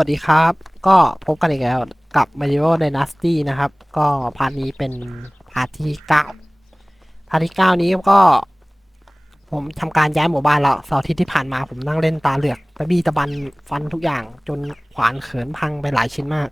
วัสดีครับ ก็พบกันอีกแล้วกับ Mario Dynasty นะครับ ก็พาร์ทนี้เป็นพาร์ทที่เก้าพาร์ทที่เก้านี้ก็ ผมทำการย้ายหมู่บ้านแล้วเสาร์อาทิตย์ที่ผ่านมาผมนั่งเล่นตาเหลือกตะบี้ตะบันฟันทุกอย่าง จนขวานเขินพังไปหลายชิ้นมาก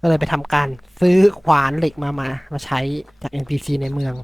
ก็เลยไปทำการซื้อขวานเหล็กมามา มาใช้จาก NPC ในเมือง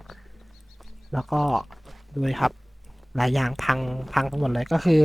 แล้วก็ดูเลยครับ หลายอย่างพังพังทั้งหมดเลยก็คือ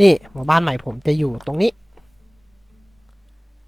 นี่หมู่บ้านใหม่ผมจะอยู่ตรงนี้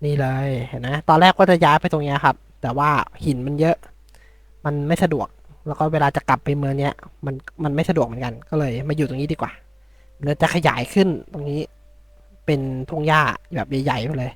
นี่เลยเห็นไหมตอนแรกก็จะย้ายไปตรงเนี้ยครับ แต่ว่าหินมันเยอะ มันไม่สะดวก แล้วก็เวลาจะกลับไปเมืองเนี้ย มันมันไม่สะดวกเหมือนกัน ก็เลยมาอยู่ตรงนี้ดีกว่าเราจะขยายขึ้นตรงนี้ เป็นทุ่งหญ้าแบบใหญ่ๆไปเลย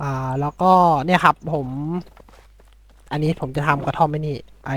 อ่า แล้วก็เนี่ยครับผม อันนี้ผมจะทำกระท่อมไม่นี่ ไอ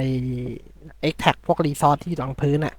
เอ็กแท็กพวกรีซอสที่อยู่ตรงพื้นอะ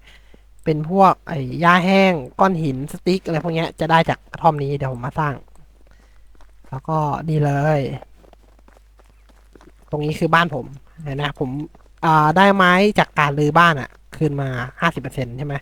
เป็นพวกไอหญ้าแห้งก้อนหินสติ๊กอะไรพวกเนี้ยจะได้จากกระท่อมนี้เดี๋ยวผมมาสร้าง แล้วก็นี่เลย ตรงนี้คือบ้านผมเห็นนะ ผมอ่าได้ไม้จากการรื้อบ้านอะ่ะ คืนมาห้าสิบเปอร์เซ็นใช่ไหม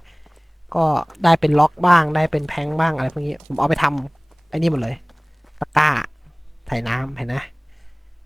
ก็ได้เป็นล็อกบ้างได้เป็นแพงบ้างอะไรพวกนี้ผมเอาไปทำไอ้นี่หมดเลยตะกร้าใส่น้ำเห็นนะ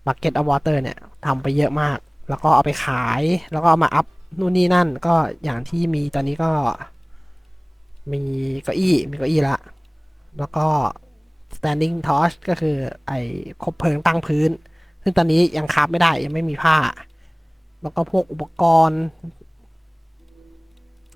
บักเก็ตอ f วอเตอร์เนี่ยทำไปเยอะมาก แล้วก็เอาไปขายแล้วก็เอามาอัพนู่นนี่นั่น ก็อย่างที่มีตอนนี้ก็ มีเก้าอี้มีเก้าอี้ละ แล้วก็ standing torch ก็คือไอ้คบเพลิงตั้งพื้น ซึ่งตอนนี้ยังคาบไม่ได้ยังไม่มีผ้า แล้วก็พวกอุปกรณ์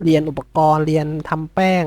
เรียนอุปกรณ์เรียนทำแป้ง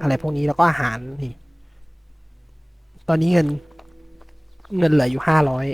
อะไรพวกนี้แล้วก็อาหารนี่ ตอนนี้เงิน เงินเหลืออยู่ห้าร้อย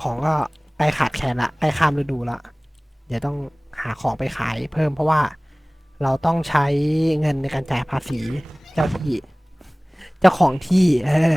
ของก็ใกล้ขาดแคลนละใกล้ข้ามฤดูละเดี๋ยวต้องหาของไปขายเพิ่มเพราะว่าเราต้องใช้เงินในการจ่ายภาษี เจ้าที่ เจ้าของที่ เออ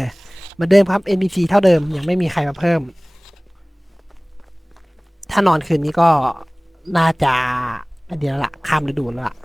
เหมือนเดิมครับ NPC เท่าเดิมยังไม่มีใครมาเพิ่ม ถ้านอนคืนนี้ก็น่าจะอันเดียวละข้ามฤดูแล้วละ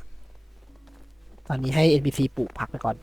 ตอนนี้ให้ NPC ปลูกผักไปก่อน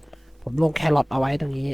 ผมลงแครอทเอาไว้ตรงนี้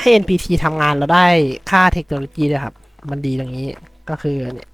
ให้ NPC ทำงานเราได้ค่าเทคโนโลยีด้วยครับ มันดีตรงนี้ก็คือเนี่ย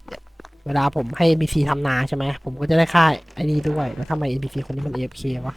เวลาผมให้ NPC ทำนาใช่ไหม ผมก็จะได้ค่าไอ้นี่ด้วย แล้วทำไม NPC คนนี้มัน AFK วะ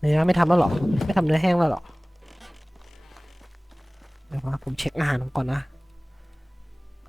เนื้อไม่ทำแล้วหรอ ไม่ทำเนื้อแห้งแล้วหรอ เดี๋ยวผมเช็คอาหารก่อนนะ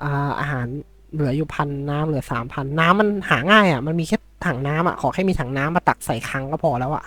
อ่าอาหารเหลืออยู่พันน้ำเหลือสามพันน้ำมันหาง่ายอะ มันมีแค่ถังน้ำอะ ขอแค่มีถังน้ำมาตักใส่คลังก็พอแล้วอะ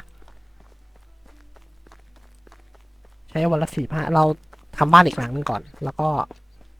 ใช้วันละสี่พันเราทำบ้านอีกหลังนึงก่อน แล้วก็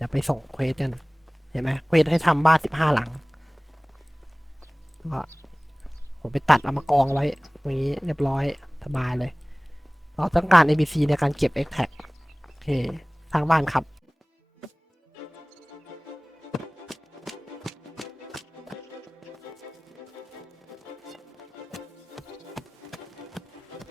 จะไปส่งเควสกัน เห็นไหมเควสให้ทำบ้านสิบห้าหลังก็ผมไปตัดเอามากองไว้ตรงนี้เรียบร้อย สบายเลย เราต้องการ ABC ในการเก็บ e x t a g โอเคสร้างบ้านครับ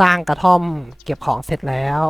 สร้างกระท่อมเก็บของเสร็จแล้ว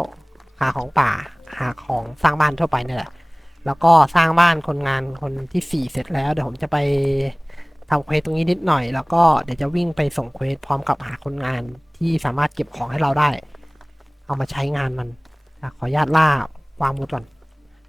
หาของป่า หาของสร้างบ้านทั่วไปเนี่ยแหละแล้วก็สร้างบ้านคนงานคนที่สี่เสร็จแล้วเดี๋ยวผมจะไปทำเควสตรงนี้นิดหน่อย แล้วก็เดี๋ยวจะวิ่งไปส่งเควสพร้อมกับหาคนงานที่สามารถเก็บของให้เราได้ เอามาใช้งานมันขออนุญาตล่ากวางมูดก่อน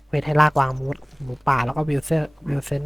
เควสให้ล่ากวางมูดหมูป่าแล้วก็วิลเซอร์วิลเซน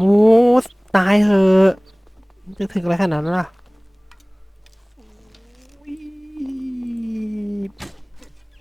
มูสตายเหอะจะถึงอะไรขนาดนั้นล่ะ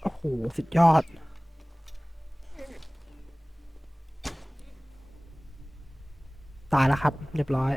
โอ้โห สุดยอด ตายแล้วครับ เรียบร้อย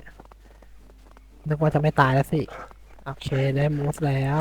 นึกว่าจะไม่ตายแล้วสิ โอเค ได้มูสแล้ว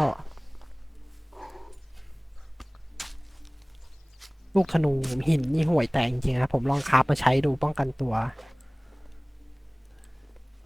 ลูกธนูหินนี่ห่วยแตกจริงๆนะผมลองคาฟมาใช้ดูป้องกันตัว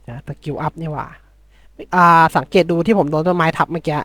นะสกิลอัพนี่ว่าอ่า สังเกตดูที่ผมโดนต้นไม้ทับเมื่อกี้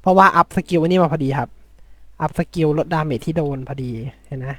เพราะว่าอัพสกิลอันนี้มาพอดีครับ อัพสกิลลดดาเมจที่โดนพอดีเห็นนะ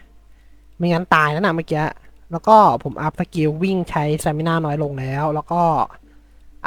ไม่งั้นตายแล้วนะเมื่อกี้ แล้วก็ผมอัพสกิลวิ่งใช้สมิน่าน้อยลงแล้ว แล้วก็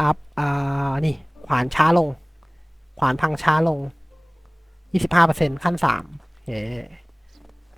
อัพอ่านี่ ขวานช้าลง ขวานพังช้าลง 25%ขั้นสามโอเค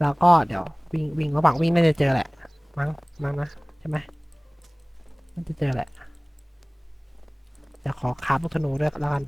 แล้วก็เดี๋ยววิ่งวิ่งระหว่างวิ่งน่าจะเจอแหละ มั้งมั้งนะใช่ไหมน่าจะเจอแหละเดี๋ยวขอคาบลูกธนูด้วยแล้วกัน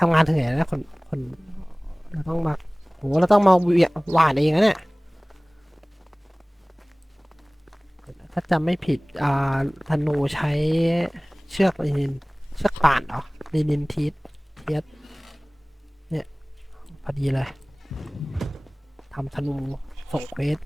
ทำงานถึงไหนแล้วคนคนเราต้องมาโหเราต้องมาเวียหวานเองนะเนี่ยถ้าจำไม่ผิดอ่าธนูใช้เชือกลินินเชือกป่านเหรอลินินทีสเทียสเนี่ยพอดีเลยทำธนูส่งเควส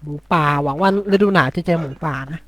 หมูป่าหวังว่าฤดูหนาวจะเจอหมูป่านะ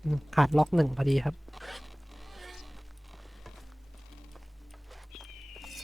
อืม ขาดล็อกหนึ่งพอดีครับ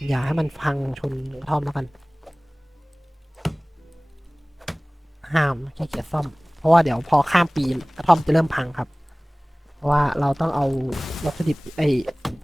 อย่าให้มันพังชนกระท่อมแล้วกัน ห้ามขี้เกียจซ่อม เพราะว่าเดี๋ยวพอข้ามปีกระท่อมจะเริ่มพังครับ เพราะว่าเราต้องเอาวัตถุดิบไอ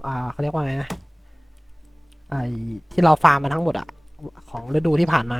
อ่าเขาเรียกว่าไงนะไอที่เราฟาร์มมาทั้งหมดอะของฤดูที่ผ่านมา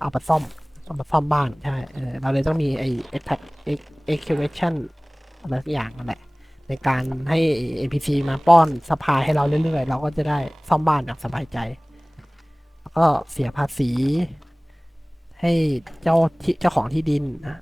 เอามาซ่อมเอามาซ่อมบ้านใช่ เออเราเลยต้องมีไอ attack excavation อะไรสักอย่างนั่นแหละ ในการให้ NPC มาป้อนสปาให้เราเรื่อยๆ เราก็จะได้ซ่อมบ้านอย่างสบายใจ แล้วก็เสียภาษี ให้เจ้าที่เจ้าของที่ดินนะ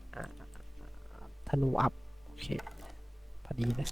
ธนูอัพ โอเค พอดีเลย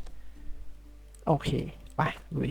โอเค ไปลุย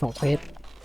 ส่งเควส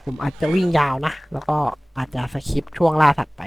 ผมอาจจะวิ่งยาวนะ แล้วก็อาจจะสคิปช่วงล่าถัดไป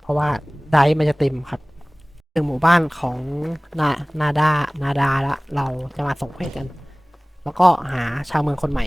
เพราะว่าไดมันจะเต็มครับ ถึงหมู่บ้านของนานาดานาดาละเราจะมาส่งเควสกัน แล้วก็หาชาวเมืองคนใหม่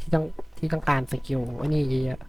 ที่ต้องที่ต้องการสกิลอันนี้เยอะ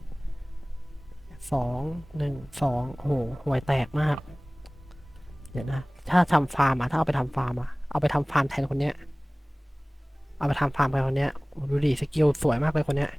สองหนึ่งสองโอ้โหห่วยแตกมาก เดี๋ยวนะ ถ้าทำฟาร์มอะถ้าเอาไปทำฟาร์มอะเอาไปทำฟาร์มแทนคนเนี้ย เอาไปทำฟาร์มไปคนเนี้ยดูดิสกิลสวยมากเลยคนเนี้ย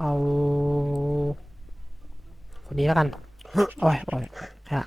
เอา คนนี้แล้วกัน โอ้ยโอ้ยค่ะ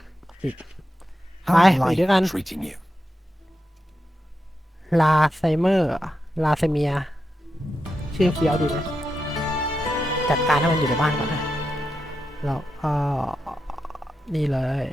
How Hi, am we did one. treating you? ลาไซเมอร์ ลาเซเมีย ชื่อเฟี้ยวดีไหมจัดการให้มันอยู่ในบ้านก่อนนะแล้วก็นี่เลย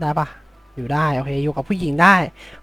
ได้ปะอยู่ได้ โอเค อยู่กับผู้หญิงได้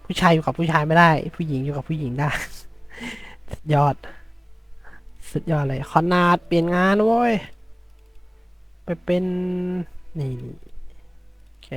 ผู้ชายอยู่กับผู้ชายไม่ได้ ผู้หญิงอยู่กับผู้หญิงได้ สุดยอด สุดยอดเลย คอนนาดเปลี่ยนงานเว้ย ไปเป็น นี่นี่โอ เค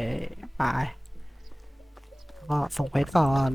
ไปแล้วก็ส่งเควสก่อน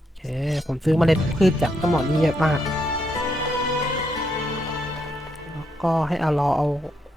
โอเค ผมซื้อเมล็ดพืชจากต้นหมอนี่เยอะมาก แล้วก็ให้อารอเอา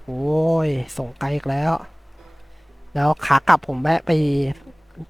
โอ้ย ส่งไกลอีกแล้ว แล้วขากลับผมแวะไป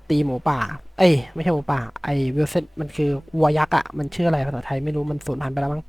ตีหมูป่า เอ้ย ไม่ใช่หมูป่า ไอ้วิลเซนมันคือวัวยักษ์อะมันชื่ออะไรภาษาไทยไม่รู้ มันสูญพันธุ์ไปแล้วมั้ง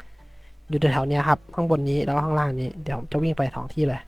อยู่แถวๆเนี้ยครับ ข้างบนนี้แล้วก็ข้างล่างนี้ เดี๋ยวผมจะวิ่งไปสองที่เลย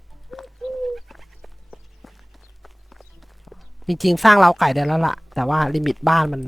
จริง ๆ สร้างเล้าไก่ได้แล้วล่ะ แต่ว่าลิมิตบ้านมัน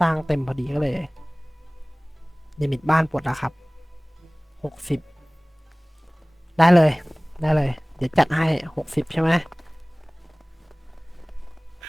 สร้างเต็มพอดีก็เลย ลิมิตบ้านปลดแล้วครับหกสิบได้เลย ได้เลย เดี๋ยวจัดให้หกสิบใช่ไหม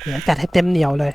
เดี๋ยวจัดให้เต็มเหนียวเลย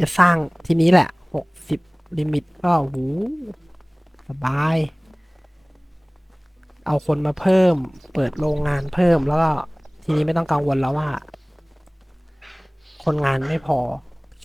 จะสร้างทีนี้แหละหกสิบลิมิตก็โอ้โหสบาย เอาคนมาเพิ่ม เปิดโรงงานเพิ่มแล้วก็ ทีนี้ไม่ต้องกังวลแล้วว่า คนงานไม่พอ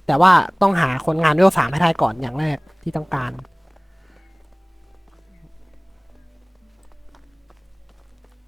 แต่ว่าต้องหาคนงานเวลสามให้ได้ก่อนอย่างแรกที่ต้องการ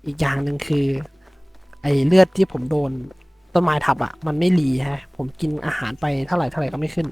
อีกอย่างหนึ่งคือ ไอ้เลือดที่ผมโดนต้นไม้ทับอะ่ะ มันไม่รีฮะ ผมกินอาหารไปเท่าไหร่เท่าไหร่ก็ไม่ขึ้น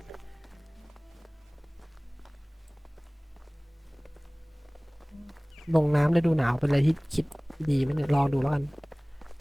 ลงน้ำฤดูหนาวเป็นอะไรที่คิดดีไหมเนี่ยลองดูแล้วกัน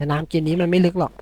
แต่น้ำเกมนี้มันไม่ลึกหรอก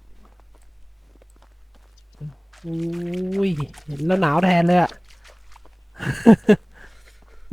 อุ้ยเห็นแล้วหนาวแทนเลยอะ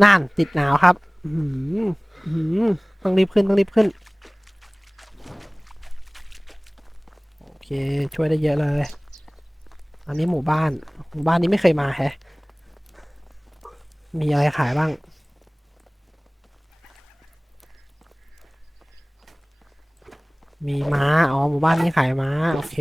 นั่นติดหนาวครับหืออื้อหือต้องรีบขึ้นต้องรีบขึ้น โอเค ช่วยได้เยอะเลย อันนี้หมู่บ้าน หมู่บ้านนี้ไม่เคยมาแฮะ มีอะไรขายบ้าง มีม้า อ๋อ หมู่บ้านนี้ขายม้า โอเค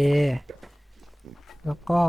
แล้วก็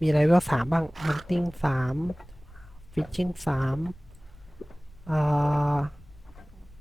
มีอะไรเวลสามบ้างฮันติ้งสามฟิชชิ่งสามอ่า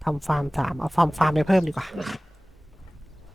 ทำฟาร์มสามเอาฟาร์มฟาร์มไปเพิ่มดีกว่า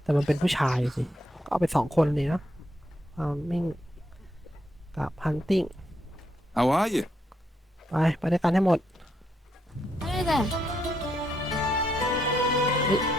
แต่มันเป็นผู้ชายสิ ก็เอาไปสองคนเลยเนาะฟาร์มมิ่งกับฮันติ้ง How are you? ไป ไปด้วยกันให้หมด Hey there.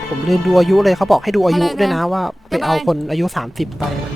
เฮ้ยผมลืมดูอายุเลยเขาบอกให้ดูอายุอะไรนะด้วยนะว่า ไปเอาบ๊ายบายคนอายุสามสิบไปมัน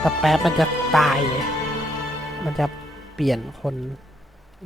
แต่แป๊บมันจะตายไงมันจะเปลี่ยนคน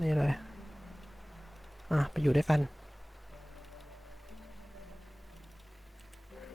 นี่เลย อะไปอยู่ด้วยกัน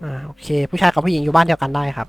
อ่าโอเค ผู้ชายกับผู้หญิงอยู่บ้านเดียวกันได้ครับ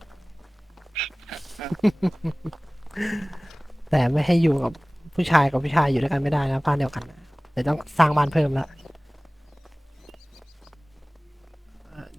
แต่ไม่ให้อยู่กับผู้ชายกับผู้ชายอยู่ด้วยกันไม่ได้นะบ้านเดียวกันนะเดี๋ยวต้องสร้างบ้านเพิ่มแล้ว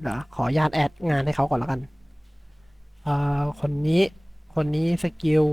เดี๋ยวขออนุญาตแอดงานให้เขาก่อนแล้วกันเอ่อคนนี้คนนี้สกิล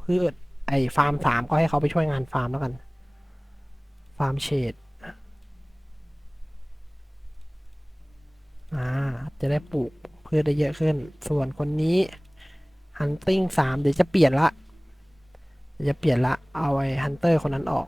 พืชไอฟาร์มสามก็ให้เขาไปช่วยงานฟาร์มแล้วกัน ฟาร์มเชดอ่าจะได้ปลูกพืชได้เยอะขึ้น ส่วนคนนี้ฮันติ้งสามเดี๋ยวจะเปลี่ยนละเดี๋ยวจะเปลี่ยนละ เอาไอ้ฮันเตอร์คนนั้นออก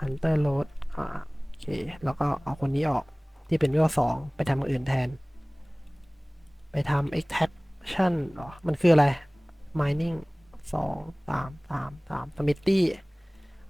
ฮันเตอร์โรดอ่าโอเค แล้วก็เอาคนนี้ออก ที่เป็นเวลสองไปทำอย่างอื่นแทน ไปทำ extraction เหรอ มันคืออะไร mining สองสามสามสาม smithy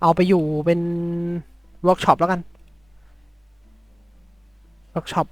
เอาไปอยู่เป็น workshop แล้วกัน workshop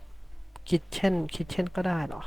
kitchen kitchen ก็ได้หรอ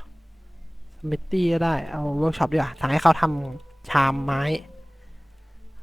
smithy ก็ได้ เอา workshop ดีกว่าสั่งให้เขาทำชามไม้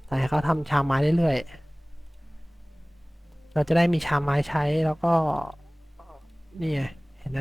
สั่งให้เขาทำชามไม้เรื่อยๆเราจะได้มีชามไม้ใช้แล้วก็ นี่ไงเห็นไหม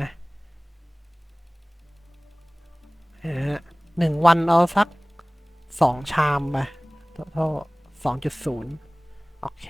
เห็นฮะหนึ่งวันเอาสักสองชามไปเท่าสองจุดศูนย์โอเค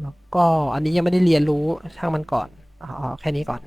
แล้วก็อันนี้ยังไม่ได้เรียนรู้ช่างมันก่อนอาเอาแค่นี้ก่อน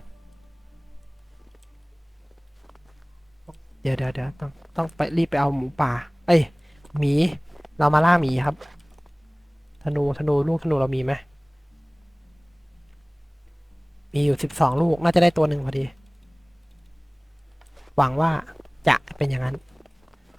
เดี๋ยวเดี๋ยวเดี๋ยวต้องต้องไปรีบไปเอาหมูป่า เอ้ยหมี เรามาล่าหมีครับ ธนูธนูลูกธนูเรามีไหม มีอยู่สิบสองลูก น่าจะได้ตัวหนึ่งพอดี หวังว่าจะเป็นอย่างนั้น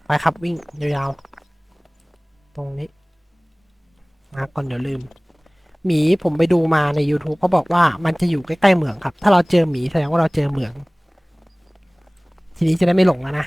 ไปครับวิ่งยาวๆ ตรงนี้ มาก่อนเดี๋ยวลืม หมีผมไปดูมาใน YouTube เขาบอกว่ามันจะอยู่ใกล้ๆเหมืองครับ ถ้าเราเจอหมีแสดงว่าเราเจอเหมือง ทีนี้จะได้ไม่หลงแล้วนะ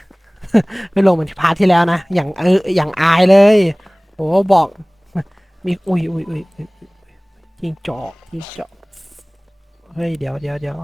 ไม่หลงเหมือนพาร์ทที่แล้วนะ อย่างเอออย่างอายเลยโอ้บอก มี อุ้ยอุ้ยอุ้ยอุ้ยอุ้ยจิงจอกจิงจอก เฮ้ย เดี๋ยวเดี๋ยวเดี๋ยว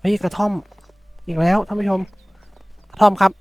เฮ้ย กระท่อม อีกแล้วท่านผู้ชม กระท่อมครับ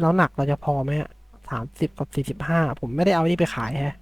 แล้วหนักเราจะพอไหมสามสิบกับสี่สิบห้า ผมไม่ได้เอานี่ไปขายแฮะ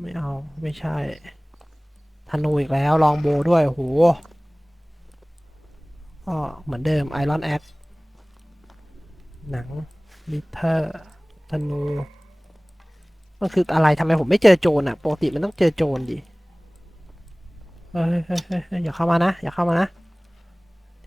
ไม่เอา ไม่ใช่ธนูอีกแล้ว ลองโบด้วยโอ้โหก็เหมือนเดิมไอรอนแอคหนังลิเทอร์ธนู มันคืออะไรทำไมผมไม่เจอโจรอะ ปกติมันต้องเจอโจรดิเฮ้ยเฮ้ยเฮ้ยเฮ้ยอย่าเข้ามานะ อย่าเข้ามานะ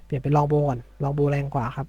เปลี่ยนเป็นลองโบก่อนลองโบแรงกว่าครับ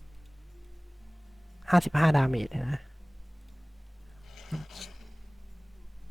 ห้าสิบห้าดาเมจนะ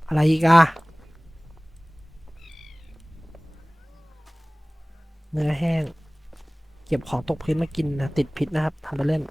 อะไรอีกอะเนื้อแห้ง เก็บของตกพื้นมากินนะ ติดพิษนะครับทำไปเล่น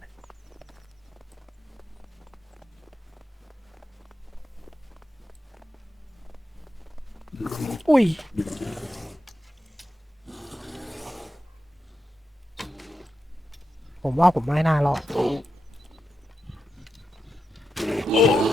อุ้ย ผมว่าผมไม่น่ารอด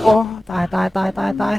โอ้ตายตายตายตายตาย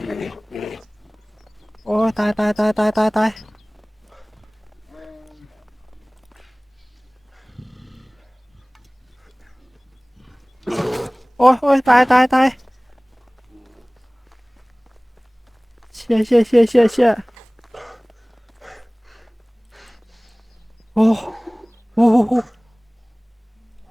โอ้ตายตายตายตายตายตายโอ้ยโอ้ยตายตายตาย เชี่ยเชี่ยเชี่ยเชี่ยเชี่ยโอ้โอ้โห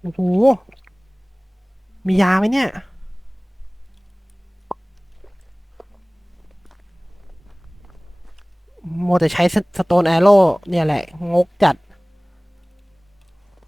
โอ้โห มียาไหมเนี่ย โมแต่ใช้สโตนแอโร่เนี่ยแหละ งกจัด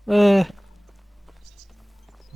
เออ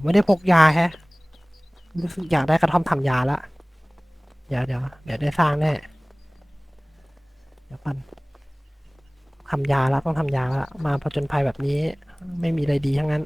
ไม่ได้พกยาแฮะ รู้สึกอยากได้กระท่อมทำยาละ เดี๋ยวเดี๋ยวเดี๋ยวได้สร้างแน่ เดี๋ยวปันทำยาและต้องทำยาและมาผจญภัยแบบนี้ ไม่มีอะไรดีทั้งนั้น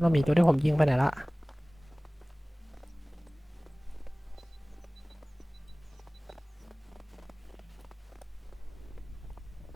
เรามีตัวที่ผมยิงไปไหนละ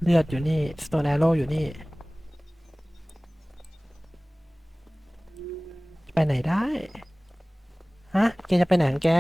เลือดอยู่นี่ สโตนแอโร่อยู่นี่ ไปไหนได้ ฮะ แกจะไปไหนของแก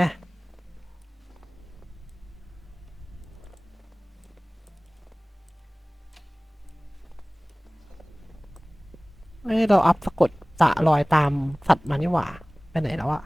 เอ้ยเราอัพสะกดตะรอยตามสัตว์มานี่หว่า ไปไหนแล้วอะ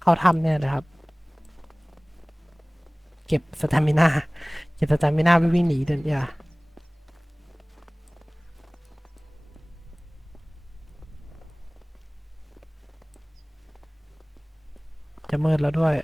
เข้าถ้ำเนี่ยนะครับ เก็บสตามิน่า เก็บสตามิน่าไปวิ่งหนีเดินเนี่ย จะมืดแล้วด้วย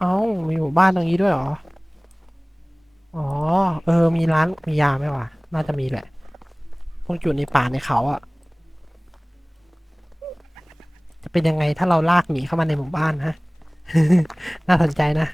เอ้า มีหมู่บ้านตรงนี้ด้วยเหรอ อ๋อ เออ มีร้าน มียาไหมวะ น่าจะมีแหละ พวกอยู่ในป่าในเขาอะจะเป็นยังไงถ้าเราลากหมีเข้ามาในหมู่บ้านฮะ น่าสนใจนะ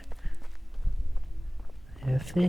เดี๋ยวสิ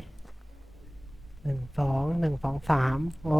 หนึ่งสอง หนึ่งสองสามโอ้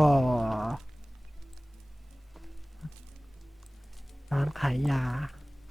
ร้านขายยา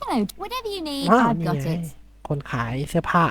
Hello, whatever you need, ว้าว I've นี่ got ไง it. คนขายเสื้อผ้า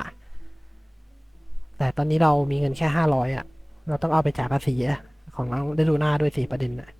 แต่ตอนนี้เรามีเงินแค่ห้าร้อยอะ เราต้องเอาไปจ่ายภาษีอะของเราได้ดูหน้าด้วยสิประเด็นอะ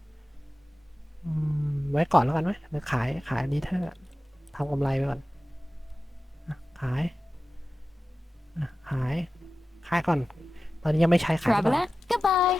อืม ไว้ก่อนแล้วกันไหมเดี๋ยวขายขายอันนี้เถอะทำกำไรไปก่อนอะขายอะขาย ขายก่อน ตอนนี้ยังไม่ใช้ขายไปก่อน Traveler, goodbye.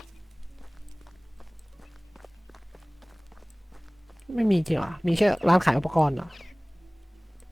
ไม่มีจริงเหรอมีแค่ร้านขายอุปกรณ์เหรอ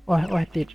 โอ้ยโอ้ยติด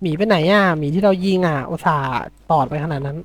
หมีไปไหนอะ หมีที่เรายิงอะอุตส่าห์ตอดไปขนาดนั้น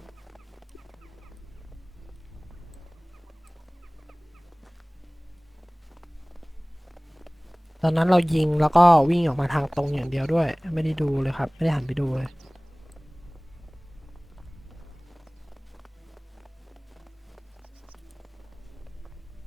ตอนนั้นเรายิงแล้วก็วิ่งออกมาทางตรงอย่างเดียวด้วย ไม่ได้ดูเลยครับ ไม่ได้หันไปดูเลย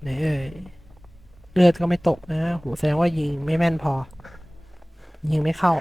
ไหนเอ่ยเลือดก็ไม่ตกนะโหแสดงว่ายิงไม่แม่นพอ ยิงไม่เข้า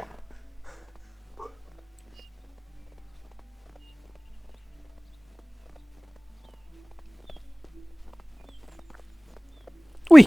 อุ้ย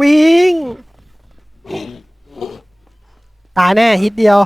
วิ่ง ตายแน่ฮิตเดียว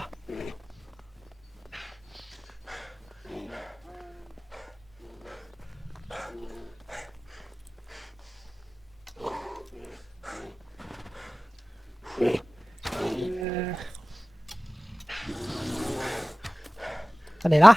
ไปไหนล่ะ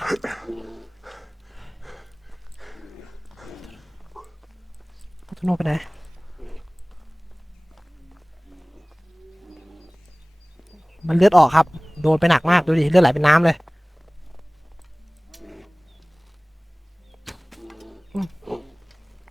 พัทโนไปไหนมันเลือดออกครับ โดนไปหนักมาก ดูดิ เลือดไหลเป็นน้ำเลย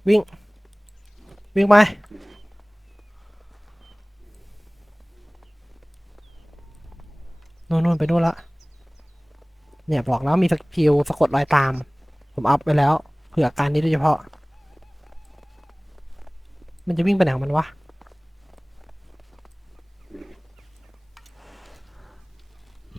วิ่ง วิ่งไป นู่นนู่นไปนู่นละ เนี่ยบอกแล้วมีสกิลสะกดรอยตาม ผมอัพไปแล้วเผื่อการนี้โดยเฉพาะ มันจะวิ่งไปไหนของมันวะ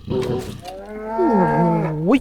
โอ้โห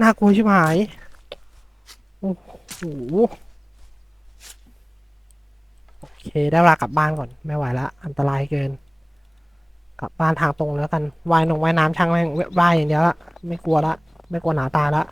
น่ากลัวชิบหาย โอ้โหโอเค ได้เวลากลับบ้านก่อน ไม่ไหวละ อันตรายเกิน กลับบ้านทางตรงแล้วกันว่ายนงว่ายน้ำช่างแม่งว่ายอย่างเดียวละไม่กลัวละ ไม่กลัวหนาตาละ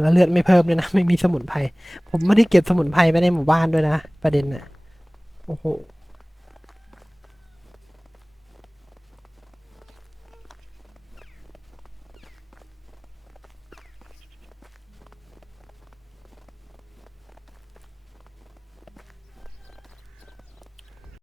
แล้วเลือดไม่เพิ่มเลยนะ ไม่มีสมุนไพรผมไม่ได้เก็บสมุนไพรไว้ในหมู่บ้านด้วยนะ ประเด็นน่ะโอ้โห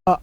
ก็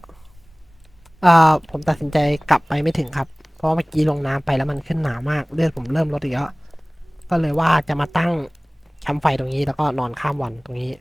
อ่าผมตัดสินใจกลับไปไม่ถึงครับ เพราะเมื่อกี้ลงน้ำไปแล้วมันขึ้นหนาวมากเลือดผมเริ่มลดอีกแล้วก็เลยว่าจะมาตั้งแคมป์ไฟตรงนี้แล้วก็นอนข้ามวันตรงนี้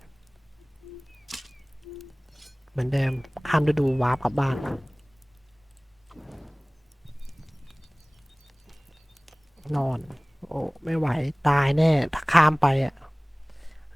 เหมือนเดิมข้ามฤดูวาร์ปกลับบ้านนอน โอ้ไม่ไหวตายแน่ ถ้าข้ามไปอะ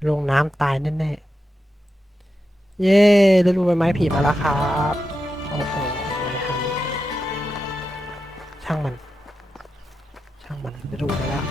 ลงน้ำตายแน่ๆเย้ได้รู้ใบไม้ผีมาแล้วครับ โอ้โห ช่างมัน ช่างมันได้รู้ไปแล้ว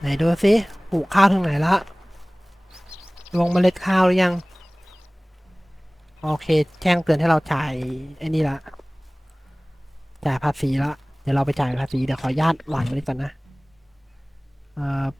ไหนดูสิปลูกข้าวถึงไหนละลงเมล็ดข้าวหรือยัง โอเค แจ้งเตือนให้เราจ่ายไอ้นี่ละจ่ายภาษีละเดี๋ยวเราไปจ่ายภาษีเดี๋ยวขออนุญาตหวานไว้ก่อนนะ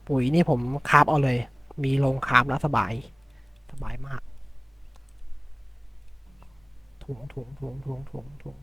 ปุ๋ยนี่ผมคาบเอาเลย มีโรงคาบแล้วสบาย สบายมาก ถุงถุงถุงถุงถุงถุง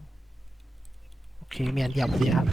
โอเคมีอันเดียวพอดีครับ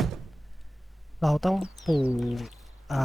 เราต้องปลูกอ่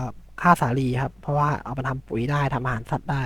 าข้าวสาลีครับ เพราะว่าเอามาทำปุ๋ยได้ทำอาหารสัตว์ได้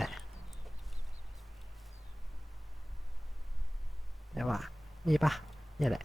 เดี๋ยว่านี่ปะเนี่ยแหละ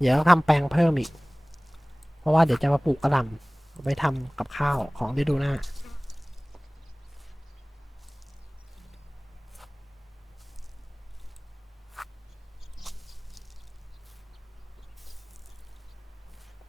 เดี๋ยวทำแปลงเพิ่มอีก เพราะว่าเดี๋ยวจะมาปลูกกระหล่ำไปทำกับข้าวของฤดูหน้า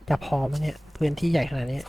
จะพอไหมเนี่ย พื้นที่ใหญ่ขนาดนี้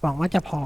หวังว่าจะพอ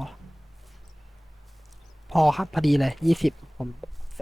พอครับพอดีเลยยี่สิบผม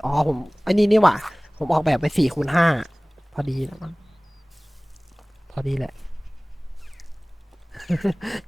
อ๋อผมไอ้นี่นี่หว่า ผมออกแบบไปสี่คูณห้าพอดีแล้วมั้งพอดีแหละ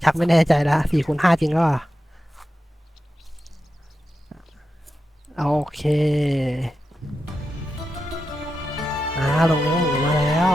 ชักไม่แน่ใจแล้วสี่คูณห้าจริงก็โอเค อ่าลงเลี้ยงหมูมาแล้ว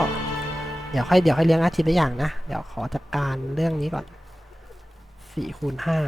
เดี๋ยวค่อยเดี๋ยวค่อยเลี้ยงอาทิตย์ละอย่างนะ เดี๋ยวขอจัดการเรื่องนี้ก่อนสี่คูณห้า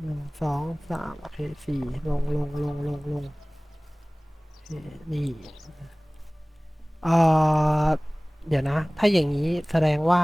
หนึ่งสองสามโอเคสี่ลงลงลงลงลงโอเคนี่เอ่อเดี๋ยวนะ ถ้าอย่างนี้แสดงว่า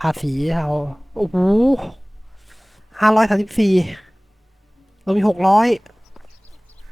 ภาษีเราโอ้โหห้าร้อยสามสิบสี่เรามีหกร้อย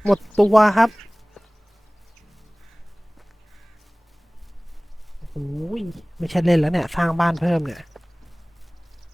หมดตัวครับ โอ้ยไม่ใช่เล่นแล้วเนี่ย สร้างบ้านเพิ่มเนี่ย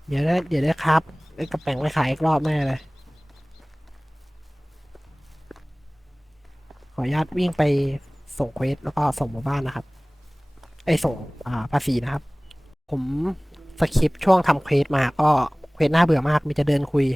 เดี๋ยวได้เดี๋ยวได้ครับไอ้กระแปงไปขายอีกรอบแน่เลย ขออนุญาตวิ่งไปส่งเควสแล้วก็ส่งหมู่บ้านนะครับ ไอ้ส่งอ่าภาษีนะครับ ผมสคริปต์ช่วงทำเควสมาก็เควสน่าเบื่อมากมีจะเดินคุย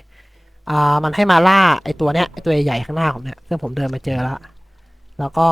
อ่ามันให้มาล่าไอตัวเนี้ยไอตัวใหญ่ข้างหน้าผมเนี่ยซึ่งผมเดินมาเจอแล้ว แล้วก็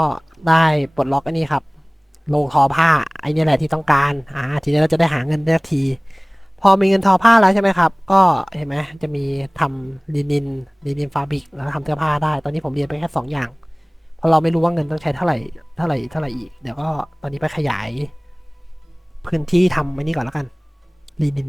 ได้ปลดล็อกอ้นี่ครับ โรงทอผ้าไอ้นี่แหละที่ต้องการอ่าทีนี้เราจะได้หาเงินได้ที พอมีเงินทอผ้าแล้วใช่ไหมครับ ก็เห็นไหมจะมีทำลินินลินินฟาบริกแล้วทำเสื้อผ้าได้ ตอนนี้ผมเรียนไปแค่สองอย่างเพราะเราไม่รู้ว่าเงินต้องใช้เท่าไหร่เท่าไหร่เท่าไหร่อีกเดี๋ยวก็ตอนนี้ไปขยาย พื้นที่ทำไอ้นี่ก่อนแล้วกันลินิน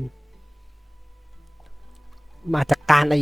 มาจากการไอ้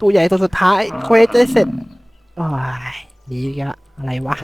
ตัวใหญ่ตัวสุดท้ายเควสจะได้เสร็จโอ้ยดีอีกแล้วอะไรวะ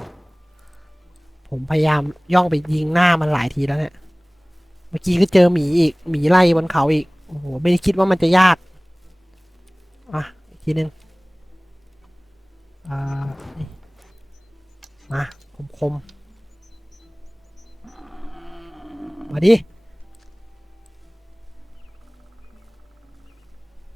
ผมพยายามย่องไปยิงหน้ามันหลายทีแล้วเนี่ย เมื่อกี้ก็เจอหมีอีก หมีไล่บนเขาอีก โอ้โห ไม่ได้คิดว่ามันจะยาก อะ อีกทีนึงอ่ามาคมคมมาดิ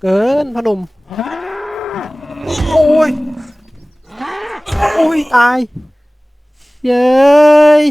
เกินพนุ่ม โอ้ย โอ้ย ตาย เย้ย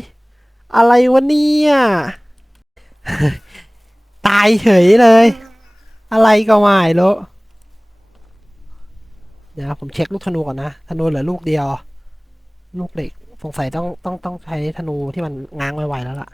อะไรวะเนี่ย ตายเฉยเลย อะไรก็ไม่รู้เดี๋ยวผมเช็คลูกธนูก่อนนะ ธนูเหลือลูกเดียว ลูกเหล็กสงสัยต้องต้องต้องใช้ธนูที่มันง้างไวๆแล้วล่ะ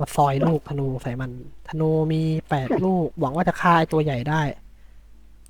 มาซอยลูกธนูใส่มัน ธนูมีแปดลูก หวังว่าจะฆ่าไอตัวใหญ่ได้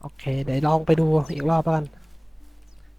โอเค เดี๋ยวลองไปดูอีกรอบแล้วกัน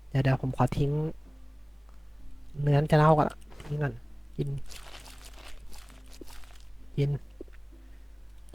เดี๋ยวเดี๋ยวผมขอทิ้ง เนื้อจะเน่าก่อนทิ้งก่อนกิน กิน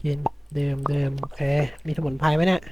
กินเดิมเดิมโอเค มีสมุนไพรไหมเนี่ย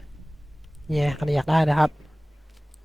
เนี่ยคันอยากได้นะครับ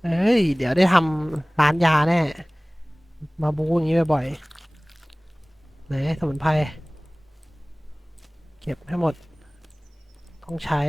เอ้ย เดี๋ยวได้ทำร้านยาแน่ มาบูอย่างนี้บ่อยๆไหนสมุนไพร เก็บให้หมด ต้องใช้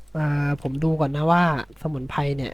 เอ่อผมดูก่อนนะว่าสมุนไพรเนี่ย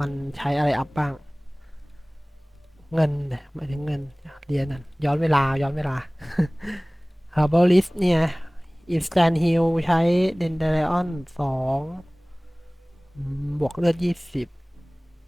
มันใช้อะไรอัพบ้าง เงินเนี่ยหมายถึงเงินเรียนอะย้อนเวลาย้อนเวลา Herbalist เนี่ย Instant Heal ใช้ Dandelion สองบวกเลือดยี่สิบ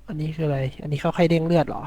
อันนี้คืออะไร อันนี้ค่อยๆเด้งเลือดเหรอ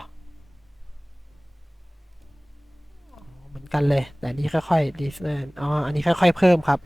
เหมือนกันเลย แต่นี้ค่อยๆ Instant อ๋อ อันนี้ค่อย ๆ เพิ่มครับ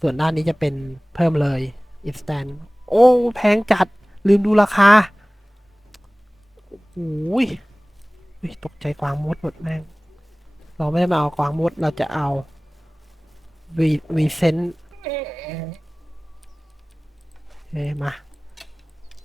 ส่วนด้านนี้จะเป็นเพิ่มเลย Instant โอ้ แพงจัด ลืมดูราคาโอ้ยตกใจกวางมดหมดแม่ง เราไม่ได้มาเอากวางมด เราจะเอาวีวีเซนเฮ้มา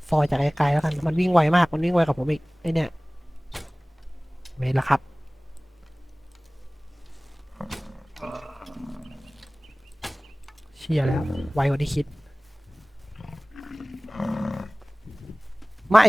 ซอยจากไกลๆแล้วกัน มันวิ่งไวมาก มันวิ่งไวกับผมอีก ไอเนี่ยเวละครับ เชียแล้ว ไวกว่าที่คิด ไม่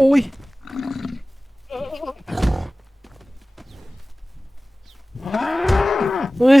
อุ้ยเฮ้ย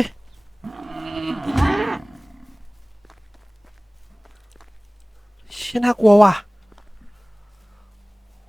เชี่ยน่ากลัวว่ะ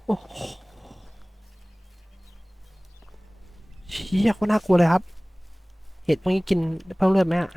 โอ้โหเชี่ยโคตรน่ากลัวเลยครับ เห็ดพวกนี้กินเพิ่มเลือดไหมอะ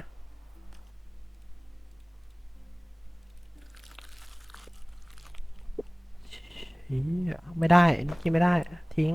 เชี่ยไม่ได้นนี้กินไม่ได้ ทิ้ง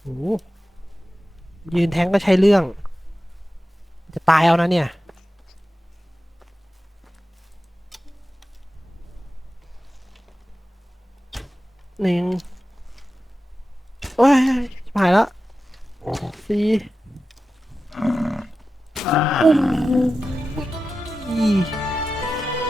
โอ้ยืนแทงก็ใช้เรื่อง จะตายเอานะเนี่ยหนึ่งโอ้ยหายแล้วสี่โอ้โห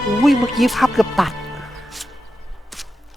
อุ้ยเมื่อกี้ภาพเกือบตัด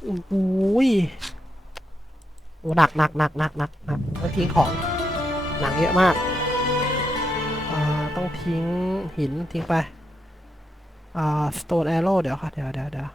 โอ้โหยโอ้หนักหนักหนักหนักหนักหนักต้องทิ้งของหนังเยอะมากอ่าต้องทิ้งหินทิ้งไปอ่า stone arrow เดี๋ยวค่ะเดี๋ยวเดี๋ยวเดี๋ยว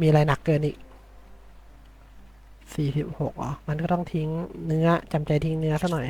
มีอะไรหนักเกินอีกสี่สิบหกอ๋อมันก็ต้องทิ้งเนื้อจำใจทิ้งเนื้อซะหน่อย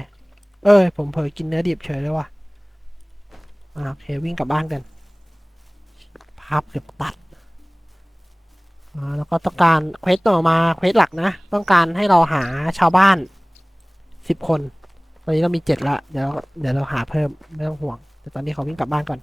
เอ้ย ผมเผลอกินเนื้อดิบเฉยเลยว่ะโอเควิ่งกลับบ้านกัน ภาพเกือบตัด อ่าแล้วก็ต้องการเควสต่อมาเควสหลักนะ ต้องการให้เราหาชาวบ้านสิบคนตอนนี้เรามีเจ็ดละเดี๋ยวเราเดี๋ยวเราหาเพิ่มไม่ต้องห่วง แต่ตอนนี้เขาวิ่งกลับบ้านก่อน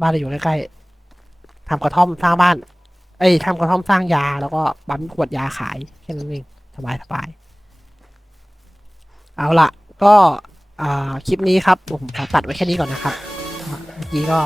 บ้านเราอยู่ใกล้ๆทำกระท่อมสร้างบ้าน เอ้ยทำกระท่อมสร้างยาแล้วก็ปั๊มขวดยาขายแค่นั้นเองสบายสบายเอาละก็อ่าคลิปนี้ครับผมขอตัดไว้แค่นี้ก่อนนะครับเมื่อกี้ก็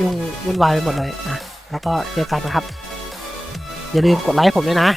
ยุ่งวุ่นวายไปหมดเลยอะแล้วก็เจอกันนะครับ อย่าลืมกดไลค์ผมด้วยนะ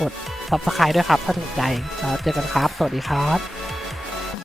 กด subscribe ด้วยครับ ถ้าถูกใจแล้วเจอกันครับ สวัสดีครับ